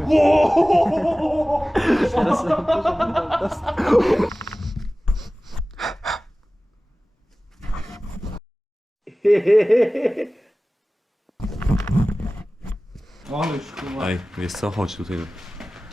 jesteśmy. Teraz. Ależ kurwa. Ej, wiesz co, chodź tutaj.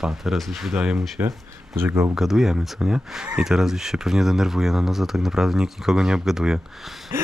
Pa, teraz już wydaje mu się, że go obgadujemy, co nie? I teraz już się pewnie denerwuje na nas, a tak naprawdę nikt nikogo nie obgaduje.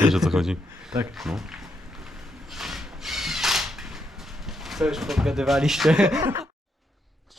Wiesz o co chodzi? Tak. No. Co już podgadywaliście?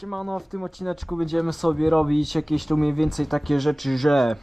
Siemano, w tym odcineczku będziemy sobie robić jakieś tu mniej więcej takie rzeczy, że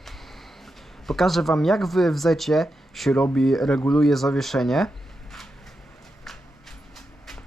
pokażę wam jak w WZ się robi, reguluje zawieszenie.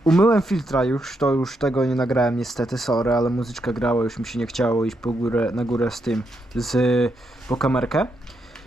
Umyłem filtra już, to już tego nie nagrałem niestety, sorry, ale muzyczka grała, już mi się nie chciało iść po górę, na górę z tym, z, po kamerkę.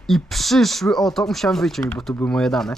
I przyszły, o to musiałem wyciąć, bo tu były moje dane.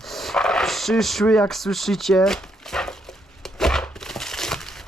Przyszły, jak słyszycie,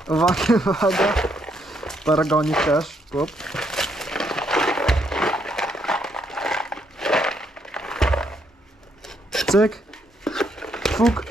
Uwaga, uwaga. Paragonik też, chłop. Cyk. Fuk.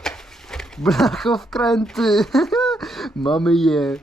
Blachowkręty. Mamy je.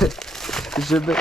żeby,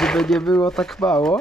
żeby nie było tak mało.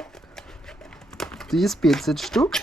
Tu jest 500 sztuk.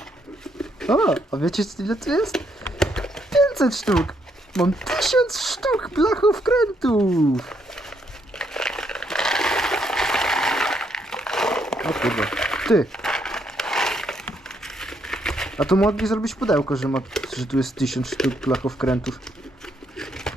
O, a wiecie ile tu jest? 500 sztuk. Mam 1000 sztuk blachowkrętów. O kurwa. Ty. A to mogli zrobić pudełko, że, ma, że tu jest 1000 sztuk blachowkrętów.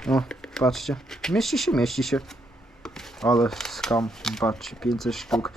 O, patrzcie. Mieści się, mieści się. Ale skam, patrzcie, 500 sztuk.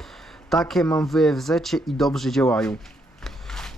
Takie mam w WFZ i dobrze działają.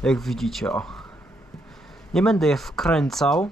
Jak widzicie, o. Nie będę je wkręcał.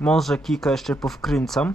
Może kilka jeszcze powkręcam.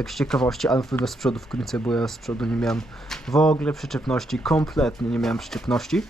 Tak z ciekawości, ale chyba z przodu wkręcę, bo ja z przodu nie miałem w ogóle przyczepności. Kompletnie nie miałem przyczepności.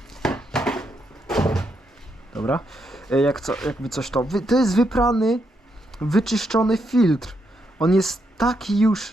Dobra. E, Jak co, jakby coś to. To jest wyprany, wyczyszczony filtr. On jest taki już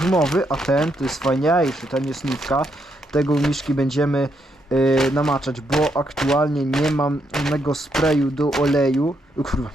gumowy, a ten to jest fajniejszy. Ten jest nitka. Tego miszki będziemy e, namaczać, bo aktualnie nie mam innego sprayu do oleju. Kurwa.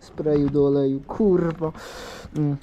Sprayu do oleju, kurwa. Mm.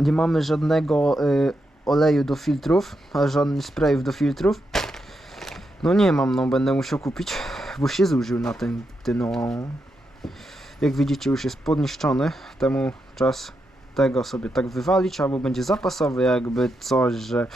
Nie mamy żadnego y, oleju do filtrów, a żadnych sprayów do filtrów. No nie mam, no będę musiał kupić, bo się zużył na ten, ten no. Jak widzicie już jest podniszczony, temu czas tego sobie tak wywalić, albo będzie zapasowy jakby coś, że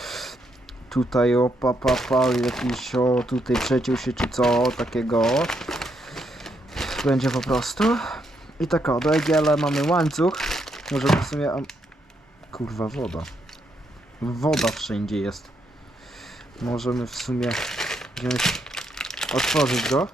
tutaj o pa, pa, pa jakiś o tutaj przeciął się czy co takiego będzie po prostu i tak o, do EGL mamy łańcuch. Może w sumie kurwa woda. Woda wszędzie jest. Możemy w sumie wziąć otworzyć go.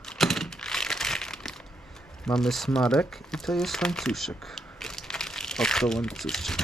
Mamy smarek i to jest łańcuszek. Oto łańcuszek.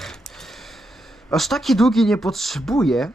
Aż taki długi nie potrzebuję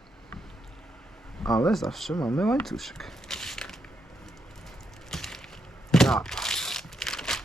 ale zawsze mamy łańcuszek. A.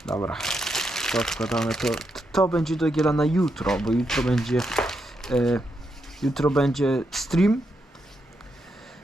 Dobra, to odkładamy. To, to będzie do Giela na jutro, bo jutro będzie. E, jutro będzie stream.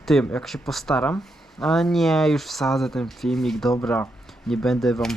Tym, jak się postaram. A nie, już wsadzę ten filmik, dobra. Nie będę wam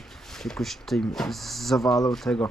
jakoś tym zawalał tego.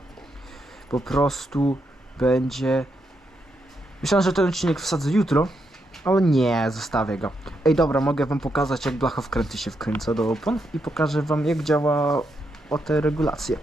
Po prostu będzie. Myślałem, że ten odcinek wsadzę jutro. Ale nie, zostawię go. Ej, dobra, mogę wam pokazać, jak blacha wkręty się wkręca do opon i pokażę wam, jak działa o te regulacje.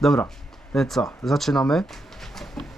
Dobra, e, co, zaczynamy?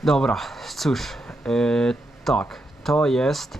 Dobra, cóż, e, tak, to jest,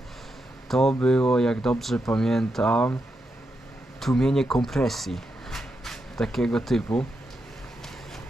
to było, jak dobrze pamiętam, tłumienie kompresji takiego typu.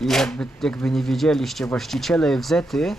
I jakby, jakby nie wiedzieliście, właściciele FZ-y,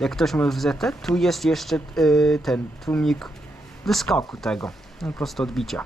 jak ktoś ma FZ, tu jest jeszcze y, ten tłumik wyskoku tego, no, po prostu odbicia.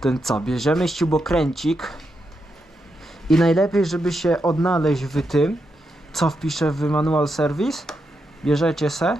Ten co, bierzemy śrubokręcik i najlepiej, żeby się odnaleźć w tym, co wpiszę w manual service, bierzecie se,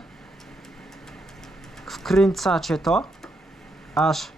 wkręcacie to, aż,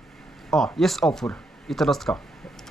o, jest opór. I teraz tylko,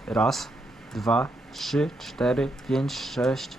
raz, dwa, trzy, cztery, pięć, sześć,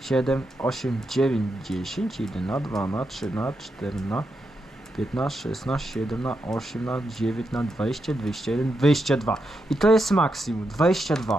7, 8, 9, 10, 11, 12, 13, 14, 15, 16, 17, 18, 19, 20, 21, 22. I to jest maksimum, 22.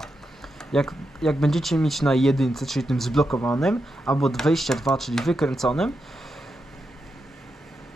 Jak, jak będziecie mieć na jedynce, czyli tym zblokowanym, albo 22, czyli wykręconym,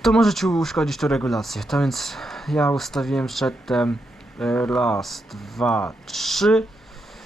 to możecie uszkodzić tą regulację. To więc ja ustawiłem przedtem e, raz, dwa, trzy.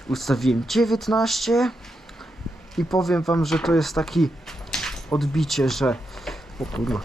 Ustawiłem 19 i powiem wam, że to jest taki odbicie, że o kurwa,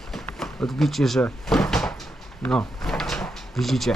odbicie, że no, widzicie,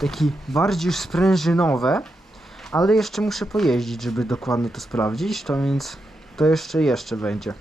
taki bardziej sprężynowe, ale jeszcze muszę pojeździć, żeby dokładnie to sprawdzić, to więc to jeszcze, jeszcze będzie.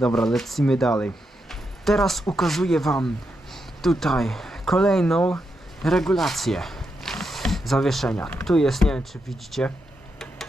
Dobra, lecimy dalej. Teraz ukazuję wam tutaj kolejną regulację zawieszenia. Tu jest, nie wiem czy widzicie,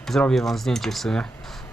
zrobię wam zdjęcie w sumie.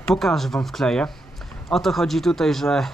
Pokażę wam wkleję. O to chodzi tutaj, że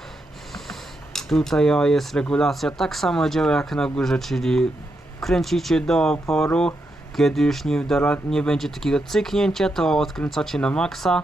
tutaj jest regulacja, tak samo działa jak na górze, czyli kręcicie do oporu, kiedy już nie, nie będzie takiego cyknięcia, to odkręcacie na maksa,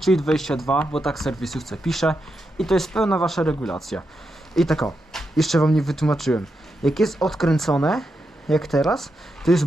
czyli 22, bo tak serwisówce pisze i to jest pełna wasza regulacja. I tak o, jeszcze wam nie wytłumaczyłem. Jak jest odkręcone, jak teraz, to jest,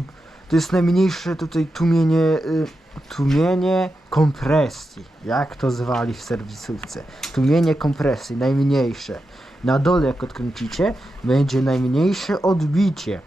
to jest najmniejsze tutaj tłumienie, y, tłumienie kompresji. Jak to zwali w serwisówce? Tłumienie kompresji, najmniejsze. Na dole jak odkręcicie, będzie najmniejsze odbicie.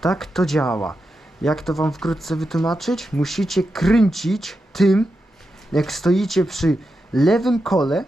Tak to działa. Jak to wam wkrótce wytłumaczyć? Musicie kręcić tym, jak stoicie przy lewym kole,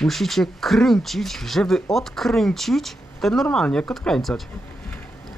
musicie kręcić, żeby odkręcić ten normalnie, jak odkręcać.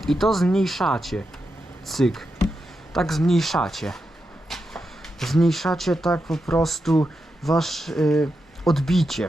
I to zmniejszacie. Cyk. Tak zmniejszacie. Zmniejszacie tak po prostu wasz y, odbicie.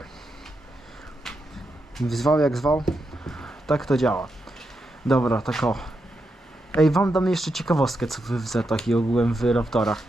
Zwał jak zwał. Tak to działa. Dobra, tak o. Ej, wam dam jeszcze ciekawostkę, co w Zetach i ogółem w Raptorach.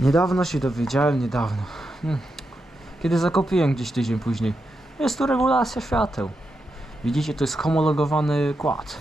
Niedawno się dowiedziałem, niedawno. Hmm. Kiedy zakopiłem gdzieś tydzień później. Jest tu regulacja świateł. Widzicie, to jest homologowany kład.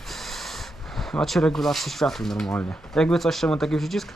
Macie regulację światła normalnie. Jakby coś, czemu taki przycisk?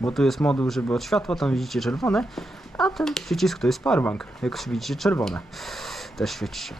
Bo tu jest moduł, żeby od światła, tam widzicie czerwone, a ten przycisk to jest powerbank, jak widzicie czerwone. Też świeci się.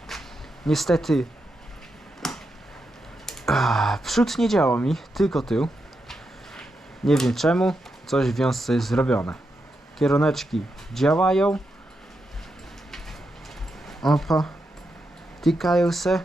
Niestety przód nie działa mi, tylko tył. Nie wiem czemu, coś w wiązce jest zrobione. Kieroneczki działają. Opa. Tikają se.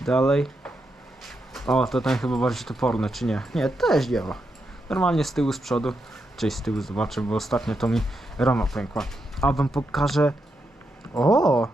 Dalej. O, to ten chyba bardziej toporny, czy nie? Nie, też działa. Normalnie z tyłu, z przodu. Czyli z tyłu zobaczę, bo ostatnio to mi rama pękła. A wam pokażę... O!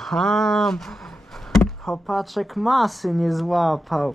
Aha, chopaczek masy nie złapał.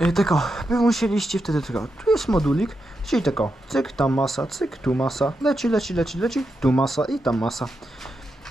Yy, tylko, wy musieliście wtedy tylko, tu jest modulik, czyli tylko, cyk, tam masa, cyk, tu masa, leci, leci, leci, leci, tu masa i tam masa.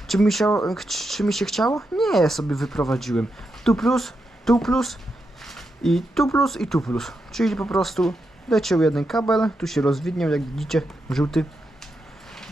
Czy mi się, czy mi się chciało? Nie, sobie wyprowadziłem. Tu plus, tu plus i tu plus i tu plus. Czyli po prostu leciał jeden kabel, tu się rozwidniał, jak widzicie, żółty.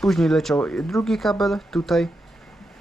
Później leciał drugi kabel, tutaj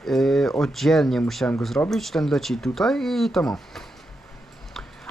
Yy, oddzielnie musiałem go zrobić. Ten leci tutaj i to mam.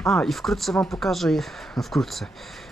A i wkrótce wam pokażę. No wkrótce.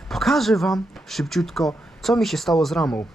Pokażę wam szybciutko, co mi się stało z ramą.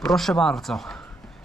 Proszę bardzo.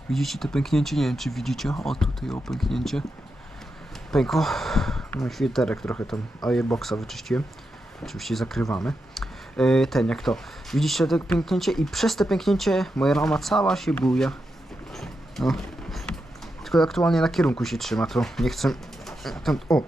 Widzicie to pęknięcie? Nie wiem, czy widzicie. O, tutaj o pęknięcie. Pękło. No filterek trochę tam boxa wyczyściłem. Oczywiście zakrywamy. Yy, ten, jak to. Widzicie to pęknięcie i przez to pęknięcie moja rama cała się buja. No, tylko aktualnie na kierunku się trzyma, to nie chcę... Tam, o,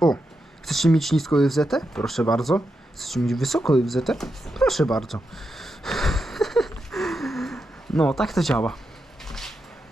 o, chcecie mieć nisko FZ? Proszę bardzo. Chcecie mieć wysoko FZ? Proszę bardzo. no, tak to działa.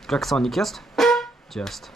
Klaksonik jest? Jest?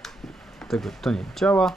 Tego to nie działa.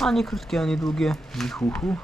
Ani krótkie, ani długie. Ni hu hu.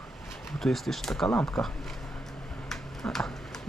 Bo tu jest jeszcze taka lampka. A,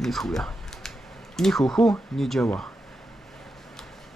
nie w chuja. Ni hu hu, nie działa.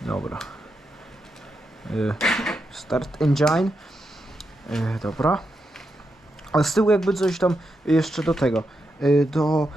Dobra. Y, Start engine. Y, Dobra. A z tyłu jakby coś tam jeszcze do tego. y, Do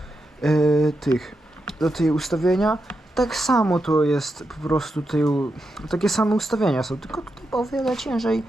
tych. Do tej ustawienia. Tak samo to jest po prostu tył. Takie same ustawienia są. Tylko tutaj o wiele ciężej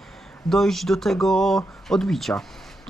dojść do tego odbicia.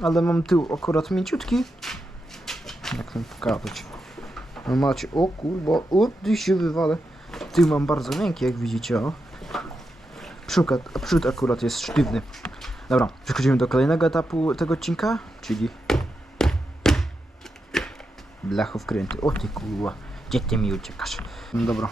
Ale mam tył akurat mięciutki. Jak tam pokazać? No macie, o kurwa, o ty się wywalę. Tył mam bardzo miękki, jak widzicie, o. Przód, przód akurat jest sztywny. Dobra, przechodzimy do kolejnego etapu tego odcinka, czyli blachowkręty. O ty kurwa, gdzie ty mi uciekasz? No dobra.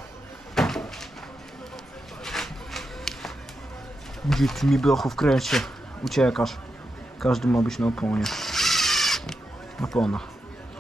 Gdzie ty mi blachowkręcie uciekasz? Każdy ma być na oponie. Opona.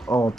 O.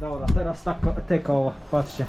Dobra, teraz tak, te koło, patrzcie.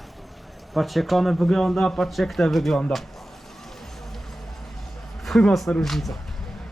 Patrzcie jak one wygląda, patrzcie jak te wygląda. Chuj mocna różnica.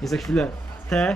I za chwilę te,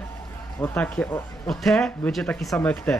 o takie, o, o te będzie takie samo jak te.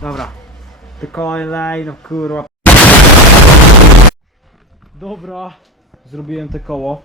Dobra. Te no kurwa. Dobra, zrobiłem te koło.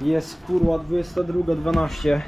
Jest kurwa 22.12.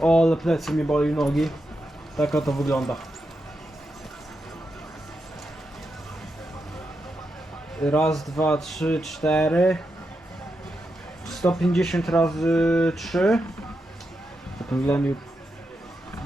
O, ale plecy mnie boli nogi. Tak oto wygląda. Raz, dwa, trzy, cztery. 150 razy 3. Potem ile mi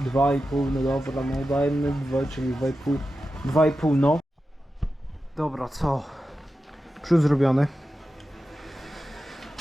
2,5, no dobra, no dajmy 2, czyli 2,5. 2,5 no. Dobra, co? Przód zrobiony.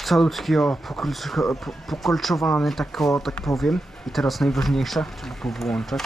Calutki o, pokolcz- po- pokolczowany, tak o, tak powiem. I teraz najważniejsze, trzeba powyłączać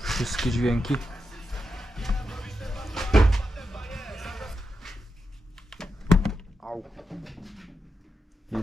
wszystkie dźwięki.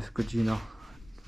Jest godzina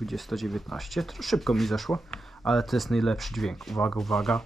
20.19. To szybko mi zeszło, ale to jest najlepszy dźwięk. Uwaga, uwaga.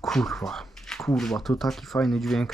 Kurwa, kurwa, to taki fajny dźwięk.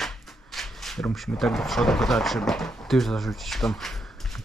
Teraz musimy tak do przodu dać, żeby ty zarzucić tam.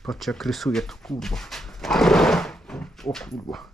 Patrzcie jak rysuje to kurwa. O kurwa.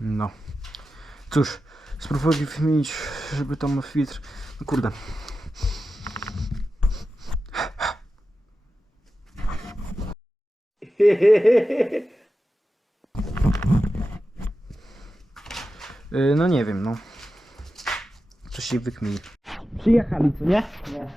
No. Cóż, spróbuję wymienić, żeby tam filtr. No kurde. Yy, no nie wiem, no. Coś się wykmini. Przyjechali, co nie? Nie.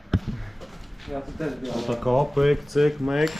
Ja tu też biorę. Tako, pyk, cyk, myk.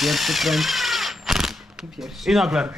Pierwszy kręt. I nagle.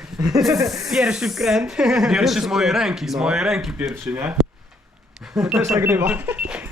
Pierwszy wkręt. Pierwszy z mojej ręki, z No. mojej ręki pierwszy, nie? też nagrywa.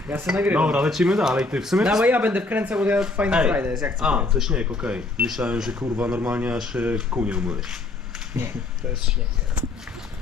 Ja se nagrywam. Dobra, lecimy dalej, ty w sumie... No ale ja będę wkręcał, bo ja fajny Ej. Friday jest, jak chcę. A, to śnieg, okej. Myślałem, że kurwa normalnie aż e, kół nie umyłeś. to jest śnieg.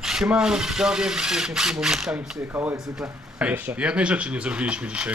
Siemano, widzowie, jesteśmy filmu mieszkami psuje koło, jak zwykle. Ej, jednej rzeczy nie zrobiliśmy dzisiaj.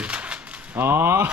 A,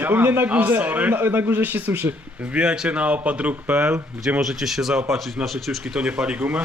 Ja u mnie na A, górze, sorry. na, na górze się suszy. Wbijajcie na opadruk.pl, gdzie możecie się zaopatrzyć w nasze ciuszki, to nie pali gumę.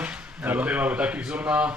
Tutaj mamy taki wzór na,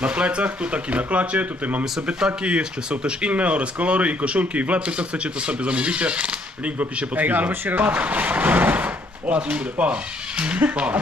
na plecach, tu taki na klacie, tutaj mamy sobie taki, jeszcze są też inne oraz kolory i koszulki i wlepy, co chcecie to sobie zamówicie. Link w opisie pod Ej, filmem. albo się roz... O kurde, pa. Pa.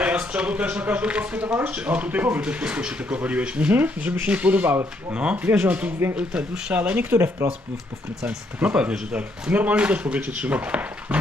Ej, a z przodu też na każdą kostkę dawałeś? Czy... A tutaj głowy też po się tylko waliłeś. Mhm, żeby się nie porywały. No. Wiesz, że on tu wię- te dłuższe, ale niektóre wprost p- powkręcające. Tak. No pewnie, że tak. I normalnie też powiecie trzyma.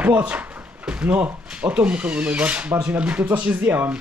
Patrz! No, o to mu chyba najbar- bardziej nabito, to się zdjęła mi.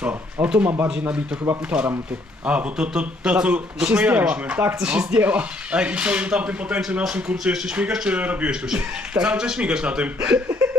Co? O tu mam bardziej nabito, chyba półtora mu tu. A, bo to, to, to Tak, co się zdjęła, doklejaliśmy. tak, co się No. zdjęła. Ej, i co, na tamtym potęczy naszym kurczę jeszcze śmigasz, czy robiłeś to się? Tak. Cały czas śmigasz na tym.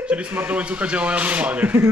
Czyli smart do łańcucha działa normalnie.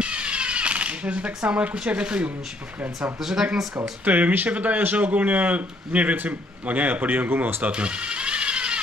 Myślę, że tak samo jak u ciebie, to i u mnie się powkręcał. To, że tak na skos. Ty, mi się wydaje, że ogólnie mniej więcej... O nie, ja paliłem gumę ostatnio.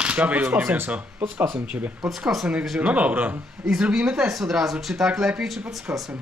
Ciekawe ile u mnie skosem. mięsa. Pod skosem ciebie. Pod skosem najwyżej. No dobra. I zrobimy test od razu, czy tak lepiej, czy pod skosem.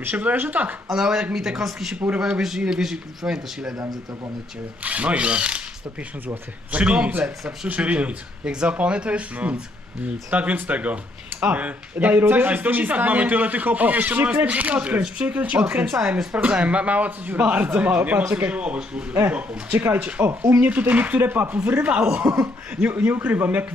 Mi się wydaje, że tak. A nawet jak mi te kostki się pourywają, wiesz ile, wiesz, pamiętasz ile dam za te opony od ciebie? No ile? 150 zł. Za Czyli komplet, za przyszły Czyli tył. nic. Jak za opony to jest No. nic. Nic. Tak więc tego. A, Nie. daj coś- Ej, to i tak stanie- mamy tyle tych O, opon jeszcze mamy przykręć i odkręć, przykręć i odkręć. Odkręcałem, już sprawdzałem, ma, mało co dziury. Bardzo mało, Nie ma patrz, co czekaj. żałować, kurde, E, tych opon. czekajcie, o, u mnie tutaj niektóre papu wyrywało. nie, nie ukrywam, jak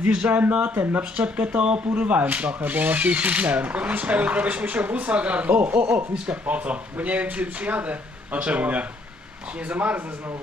wjeżdżałem na ten, na przyczepkę, to porywałem trochę, bo się uścisnąłem. Bo Miszka jutro byś musiał busa ogarnąć, O, o, o, Miszka. Po co? bo nie wiem czy przyjadę, A czemu nie? czy nie zamarznę znowu.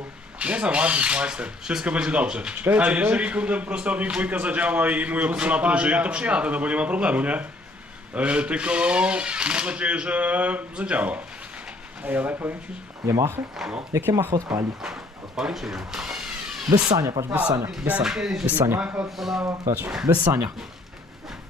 Nie zamarzysz, majster. Wszystko będzie dobrze. Czekaj, Ej, czekaj. jeżeli kurde prostownik dwójka zadziała i mój akumulator zapali, żyje, to no. przyjadę, no bo nie ma problemu, nie? E, tylko mam nadzieję, że zadziała. Ej, ale powiem ci, że... Yamaha? No. Jak Yamaha odpali? Odpali czy nie? Bez sania, patrz, bez Tak, sania, bez sania, bez sania. Patrz, bez sania.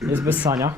Jest bez sania.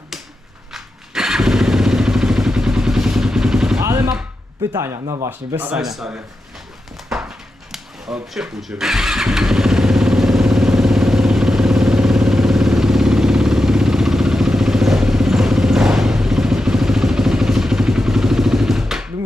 Ale ma pytania, no właśnie, bez sania. stanie. A ciepło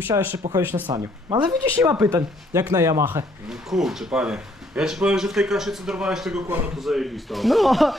musiała jeszcze pochodzić na saniu. Ale widzisz, nie ma pytań, jak na Yamaha. No kurczę, panie. Ja ci powiem, że w tej kasie co dorwałeś tego kładu, to zajebista. No,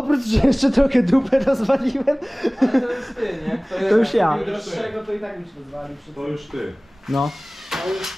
oprócz, że jeszcze trochę dupę rozwaliłem. Ale to już ty, nie? To, To już ja. Jak droższego, to i tak byś rozwalił. przy tym. To już ty. No,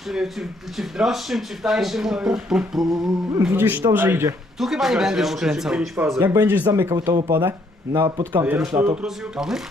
czy, czy, czy w droższym, czy w tańszym, to już... widzisz, to że idzie. Tu chyba nie będę już kręcał. Jak będziesz zamykał tą oponę na pod kątem już to na to.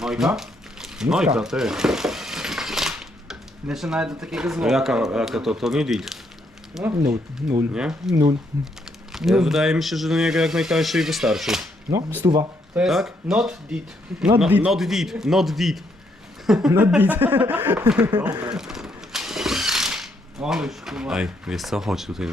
Nojka? No. Nojka, ty. Znaczy nawet do takiego złota. jaka, jaka to? To nie dit, Nul, nul, nie? nul. Ja, wydaje mi się, że do niego jak najtańszej wystarczy. No, stuwa. To jest Tak? not dit. No, No, dit, not dit, not dit. no dit. O, już kurwa. Ej, wiesz co, chodź tutaj.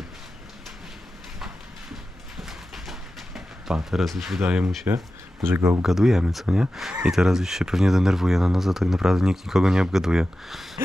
Pa, teraz już wydaje mu się, że go obgadujemy, co nie? I teraz już się pewnie denerwuje na nas, a tak naprawdę nikt nikogo nie obgaduje.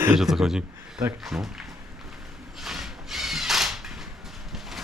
Wiesz o co chodzi? Tak. No.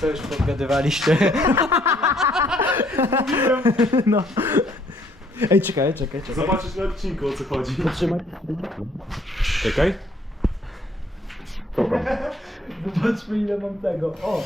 Co już podgadywaliście? No. Ej, czekaj, czekaj, czekaj. Zobaczysz na odcinku o co chodzi. Trzymaj. Czekaj. Zobaczmy ile mam tego. O!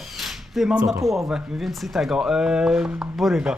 Ty, mam Co na to? połowę, więcej tego, e, boryga.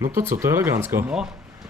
No to co, to elegancko. No.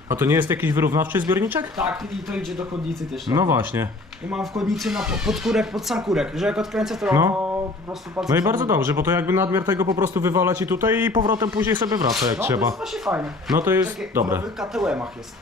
A to nie jest jakiś wyrównawczy zbiorniczek? Tak, i to idzie do chłodnicy też. No właśnie. I mam w chłodnicy na, po- pod kurek, pod sam kurek, że jak odkręcę to No. po prostu patrzę. No i bardzo dobrze, bo to jakby nadmiar tego po prostu wywala ci tutaj i powrotem później sobie wraca jak No, to trzeba. jest właśnie fajne. No to jest Takie dobre. W nowych KTM-ach jest.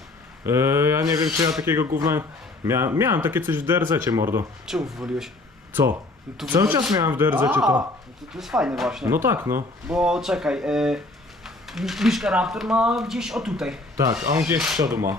Yy, ja nie wiem czy ja takiego gówna... Miałem, miałem takie coś w DRZ-cie, mordo. Czemu wywaliłeś? Co? Tu Cały czas miałem w A, to. no to. To jest fajne właśnie. No tak, no. Bo czekaj, e, Miszka Raptor ma gdzieś o tutaj. Tak, a on gdzieś z przodu ma.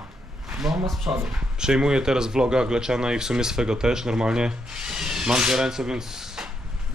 Bo on ma z przodu. Przejmuję teraz vloga Gleczana i w sumie swego też normalnie. Mam dwie ręce, więc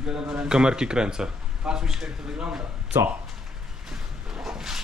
wariantów. kamerki kręcę. Patrz Miszka jak to wygląda. Co?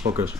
Pokaż.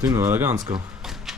Ty no, elegancko.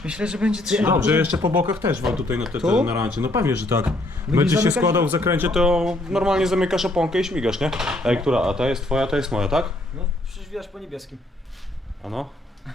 Myślę, że będzie trzy. Dobrze, jeszcze po bokach też wam tutaj na, te, te, Tu? na rancie. No pewnie, że tak. Będziesz się zamykać? składał w zakręcie, to normalnie zamykasz oponkę i śmigasz, nie? Ej, która? A ta jest twoja, ta jest moja, tak? No, przecież widać po niebieskim. A no?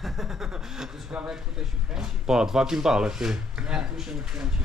To jest ciekawe jak tutaj się kręci. Pa, dwa gimbale, ty. Nie, tu się nie kręci.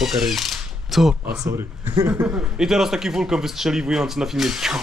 Pokarej. Co? A, sorry. I teraz taki wulkan wystrzeliwujący na filmie. Ciu.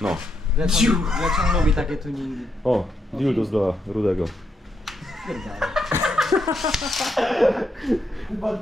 No. Lecian, Lecian lubi takie tuningi. O, dildos dla Rudego.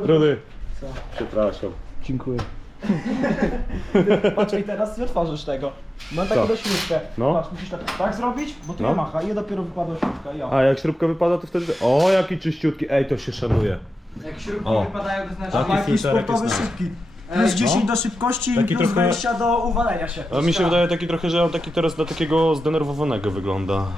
Rudy. Co? Przepraszam. Dziękuję. Patrz, i teraz nie otworzysz tego. Mam taką Co? dośrubkę. No. Patrz, musisz tak, tak zrobić, bo tu No. no. Yamaha i dopiero wypada śrubka. Ja. A jak śrubka wypada, to wtedy... O, jaki czyściutki. Ej, to się szanuje. Jak śrubki O. wypadają, to znaczy... Taki Ma jakiś filterek sportowy jest nice. szybki. Plus Ej, 10 no. do szybkości Taki i plus trochę- 20 do uwalenia się. A mi się wydaje taki trochę, że on taki teraz dla takiego zdenerwowanego wygląda.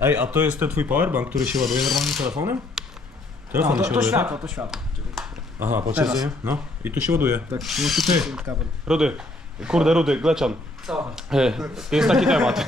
Ej, a to jest ten twój powerbank, który się ładuje normalnym telefonem? No, Telefon to, się to ładuje, światło, to światło. tak? Aha, po siedzeniu? No. I tu się ładuje. Tak, Ty, Rudy. Kurde, Rudy, Glecian. Co? E, Jest taki temat.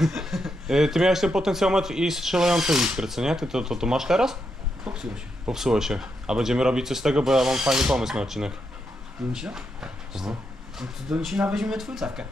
E, Ty miałeś ten potencjometr i strzelający iskry, co nie? Ty to, to, to masz teraz? Popsuło się. Popsuło się. A będziemy robić coś z tego, bo ja mam fajny pomysł na odcinek. Donicina? Aha. No to do Nicina weźmiemy twój cewkę.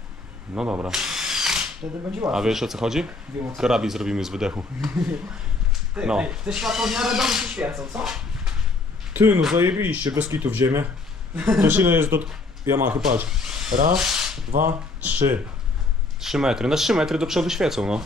No dobra. Wtedy będzie A łatwiej. wiesz o co chodzi? Wiem o co. Karabin zrobimy z wydechu. Ty, no. ej, te światła w miarę dobrze się świecą, co? Ty, no zajebiście, bez kitu w ziemię. To ile jest do Yamaha, patrz. Raz, dwa, trzy. Trzy metry. Na trzy metry do przodu świecą, no.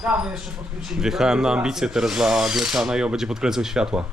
Prawy jeszcze podkręcili. Wjechałem na ambicje teraz dla Gleciana i on będzie podkręcał światła.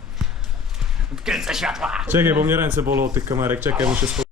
Odkręcę światła! Czekaj, bo mnie ręce bolą od tych kamerek, czekaj, muszę spo...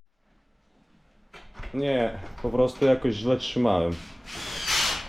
Nie, po prostu jakoś źle trzymałem.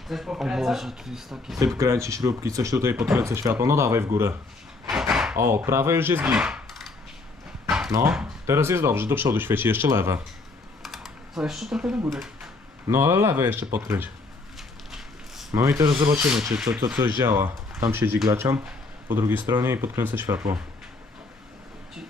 Chcesz O pokręcać? Boże, tu jest taki... Typ kręci śrubki, coś tutaj podkręca światło. No dawaj w górę. O, prawe już jest git. No, teraz jest dobrze, do przodu świeci, jeszcze lewe. Co, jeszcze trochę do góry. No ale lewe jeszcze podkręć. No i teraz zobaczymy, czy to, to coś działa. Tam siedzi glacian po drugiej stronie i podkręca światło. Ci-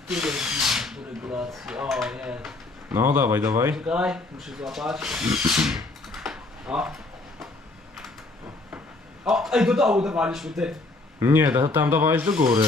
No dawaj, dawaj. Czekaj, muszę złapać. O. O, ej, do dołu dawaliśmy, ty. Nie, da- tam dawałeś do góry.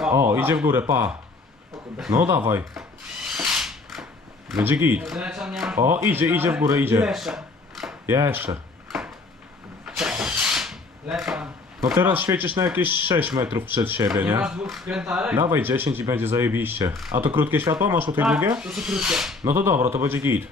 O, a. idzie w górę, pa. O kurde. No dawaj. Będzie git. Nie. O, idzie, idzie w górę, idzie. Jeszcze. Jeszcze. Leczan. No teraz świecisz na jakieś 6 metrów przed siebie, Nie nie? masz dwóch skrętarek? Dawaj 10 i będzie zajebiście. A to krótkie światło? Masz tutaj Tak, długie? to są krótkie. No to dobra, to będzie git.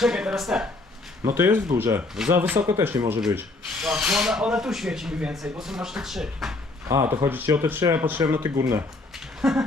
Czekaj, teraz te. No to jest duże. Za wysoko też nie może być. No, bo one, one tu świeci mi więcej, bo są masz te trzy. A, to chodzi ci o te trzy, a ja patrzyłem na te górne.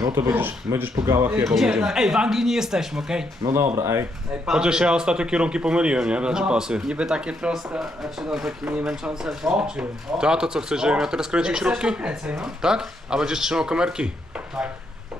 No to będziesz, będziesz po gałach jebał Gdzie? ludziom. Ej, w Anglii nie jesteśmy, okej? No dobra, ej. Ej, Chociaż ja ostatnio kierunki pomyliłem, nie? Znaczy No. pasy. Niby takie proste, a czy no takie niemęczące, a się O. zmęczyłem. To, a to co, chcesz, żebym ja teraz kręcił Jak chcesz, śrubki? to kręcaj, no. Tak? A będziesz trzymał kamerki? Tak.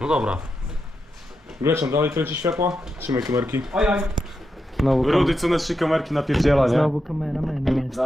No dobra. Gleczem, dalej kręci światła? Trzymaj kamerki. Oj, oj. Znowu, Rudy co na trzy kamerki napierdziela, nie? Znowu kameraman jest.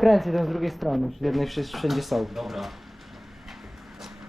Kręcę tam z drugiej strony, z jednej wszędzie są. Dobra.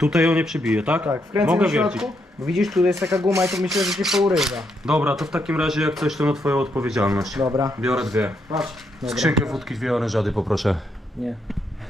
Tutaj ją nie przybije, tak? Tak, wkręcę Mogę na środku. wiercić. Bo Widzisz, tu jest taka guma i to myślę, że cię pourywa. Dobra, to w takim razie jak coś to na twoją odpowiedzialność. Dobra, Biorę dwie. Patrz. dobra. Skrzynkę wódki, dwie orężady poproszę. Nie.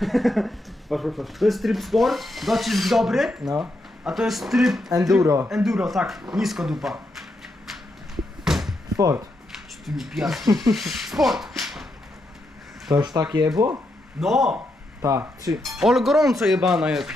Patrz, patrz, patrz. To jest tryb sport, docisk dobry, No. a to jest tryb... Enduro. Tryb enduro, tak. Nisko dupa. Sport. Ci Ty mi. Sport! To już takie było? No! Ta, trzy. Ol gorąco jebana jest.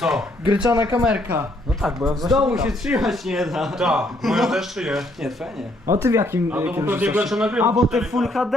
Co? Gryczana kamerka. No tak, bo ja Z dołu się trzymać nie da. Tak, moja też czy nie? Nie, twoja nie. O ty w jakim... A to jakim bo pewnie rzucasz? Gleczem nagrywa. A bo te Full HD!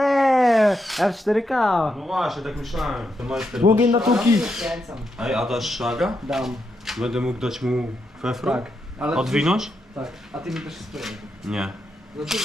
F4K! No właśnie, tak myślałem. To majster. Błogiem na tuki. Kręcam. Ej, a dasz szlaga? Dam. Będę mógł dać mu fefru? Tak. Ale Odwinąć? Tak. A ty mi też spróbuj. Nie. No ty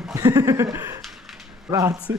Pracy.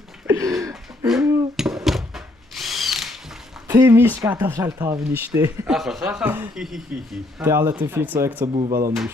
Ty Miszka to żartowniś ty. Aha, aha, hi, hi, hi, hi. Ty, ale ten filco jak co był walony już.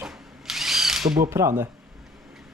To było prane.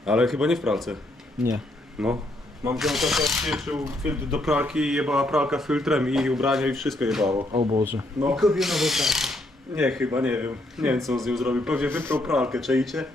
Ale chyba nie w pralce. Nie. No. Mam ziomka, co przyjeżdżał filtr do pralki i jebała pralka filtrem i ubrania i wszystko jebało. O Boże. No. Kupił nową pracę. Nie, chyba, nie wiem. Nie wiem co on z nią zrobił. Pewnie wyprał pralkę, czajcie?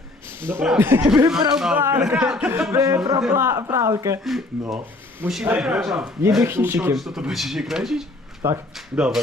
Wybrał pralkę! Wybrał pra- pralkę. No. Musi Ej. Grzesian, Niby Chińczykiem. To to będzie się kręcić? Tak. Dawaj.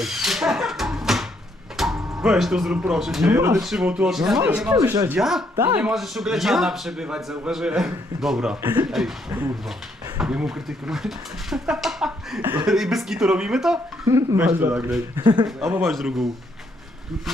Weź to zrób proszę cię, ja będę trzymał tu oczy. No możesz możesz- usiąść. Ja? Tak. Nie możesz u Gleciana przebywać, zauważyłem. Dobra. Ej, kurwa. Nie mógł krytykować. I bez kitu robimy to? Weź to nagraj. Albo masz drugą.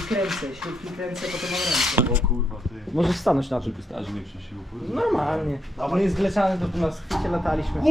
Kręcę, śrubki kręcę, potem mam ręce. O kurwa, ty. Możesz stanąć na czym. Starzy nie przysił. Normalnie. On jest Gleciany, to tu na schwycie lataliśmy.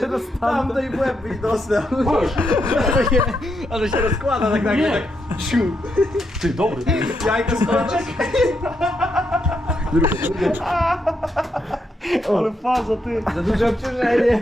Teraz Tam to i w łeb byś dostał. Ale się, rozkłada tak nagle. Tak. Siu. Ty, dobry. Jajko składasz? Ale faza, ty. Za duże obciążenie.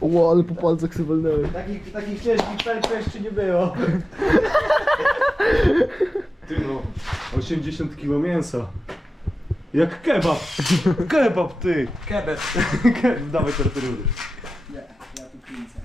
O, ale po palcach sobie walnęły. Takich, takich ciężkich jeszcze nie było. Ty no. 80 kg mięsa. Jak kebab. Kebab, ty. Kebeb. Dawaj tortyrudy. Ja, ja tu kręcę.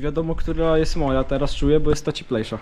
Wiadomo, która jest moja, teraz czuję, bo jest ta cieplejsza.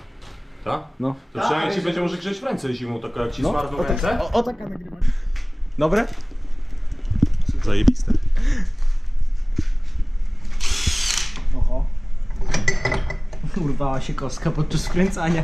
Tak? No. To przynajmniej ci będzie może grzeć w ręce zimą, taka jak ci No, zmarzną ręce. O, o taka nagrywa. Dobre? Zajebiste. Oho. Urwała się kostka podczas skręcania.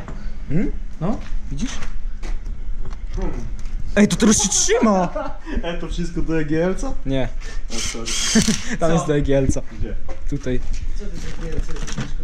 No, widzisz? Ej, to teraz się trzyma! E, to wszystko do EGL-ca? Nie, O, sorry. tam jest do Egielca. Gdzie? Tutaj. Co ty za wstawił?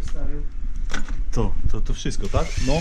To, to, to wszystko, tak? No,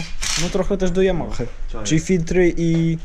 no trochę też do Yamaha. Czaję. Czyli filtry i...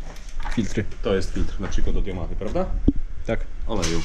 Filtry. To jest filtr na przykład od Yamaha, prawda? Tak. Oleju.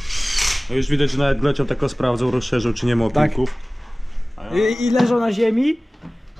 No już widać, że nawet Glecią tylko sprawdzał, rozszerzył, czy nie ma Tak. opinków. A ja... I, I leżą na ziemi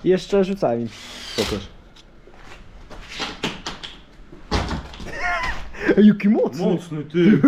i jeszcze rzucami. Pokaż. Ej, jaki mocny! Mocny, ty!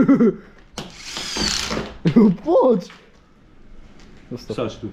Patrz! Zostaw. Wsadź tu.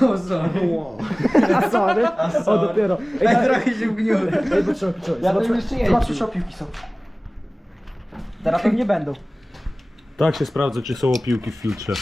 No sorry. A sorry? O, dopiero. Ej, Ej, daj- trochę się ugniły. Ej, poczekaj, poczekaj. Ja Zobacz, bym jeszcze zobacz, jeździł. czy opiłki są. Teraz pewnie będą. Tak się sprawdza, czy są opiłki w filtrze.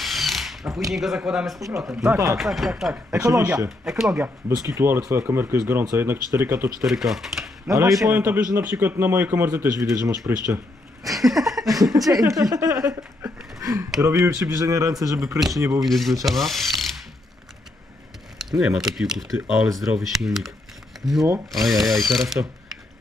A później go zakładamy z powrotem. No Tak, tak. tak, tak, tak, tak. Ekologia, Oczywiście. ekologia. Bez kitu, ale twoja kamerka jest gorąca, jednak 4K to 4K. No ale i właśnie, powiem to- tobie, że na przykład na mojej komórce też widać, że masz pryszcze. Dzięki. Robimy przybliżenie ręce, żeby pryszczy nie było widać Gleczana. Nie ma to piłków, ty, ale zdrowy silnik. No. Ajajaj, teraz to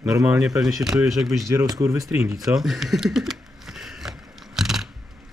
normalnie pewnie się czujesz jakbyś dzierał skórwy stringi, co?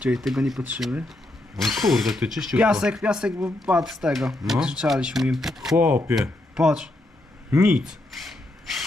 Czyli tego nie potrzymy. O kurde, ty czyściutko. Piasek, piasek był padł z tego. No. No. Krzyczaliśmy im. Chłopie, Patrz. nic.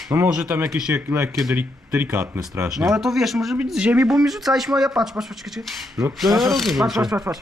No może tam jakieś jak- lekkie, deli- delikatne strasznie. No ale to wiesz, może być z ziemi, bo mi rzucaliśmy, a ja patrz, patrz, patrz, patrz, No to patrz, ja patrz, rozumiem patrz, cię. patrz, patrz, patrz.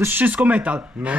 To jest wszystko metal. No.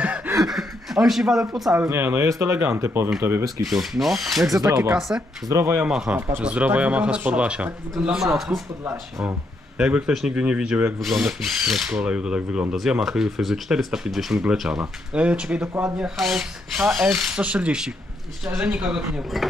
A on się walał po całym. Nie, no jest eleganty, powiem tobie, bez kitu. No, jak za takie Zdrowa. kasę? Zdrowa Yamaha, A, patrz, patrz. zdrowa Tak Yamaha z Podlasia. Tak wygląda w środku. z Podlasia. O. Jakby ktoś nigdy nie widział jak wygląda w środku oleju, to tak wygląda. Z Yamahy Fyzy 450 Gleczana. Yy, czekaj, dokładnie HS, HS 140. I szczerze nikogo tu nie było.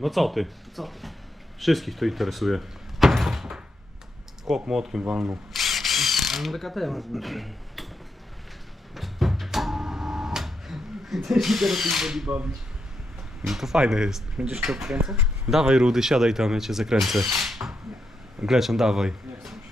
No co ty? Co ty? Wszystkich to interesuje. Chłop młotkiem walnął. Ale do KTM Ty się teraz tym będzie bawić. No to fajne jest. Będziesz chciał kręcać? Dawaj Rudy, siadaj tam, ja cię zakręcę. Gleczan, dawaj.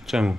Czemu?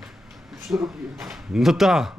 Już to robiłem. No ta!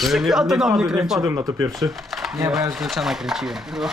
To ja nie, nie, na mnie wpadłem, nie wpadłem na to pierwszy. Nie, bo ja już Gleczana kręciłem. No,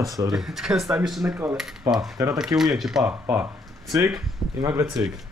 A sorry. tylko ja stałem jeszcze na kole. Pa, teraz takie ujęcie, pa, pa. Cyk i nagle cyk.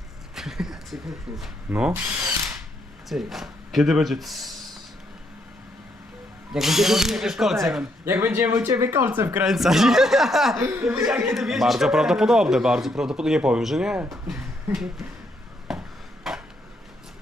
No. Ty. Kiedy będzie cs... Jak będziemy u ciebie kolcem. Jak będziemy u ciebie kolcem kręcać. Bardzo prawdopodobne, bardzo prawdopodobne. Nie powiem, że nie.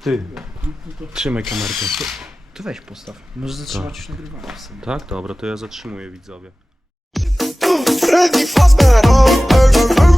Ty. Trzymaj kamerkę. To weź postaw. Może zatrzymać już nagrywanie w sumie. Tak? Dobra, to ja zatrzymuję widzowie. Freddy Fazbear. All my fellas.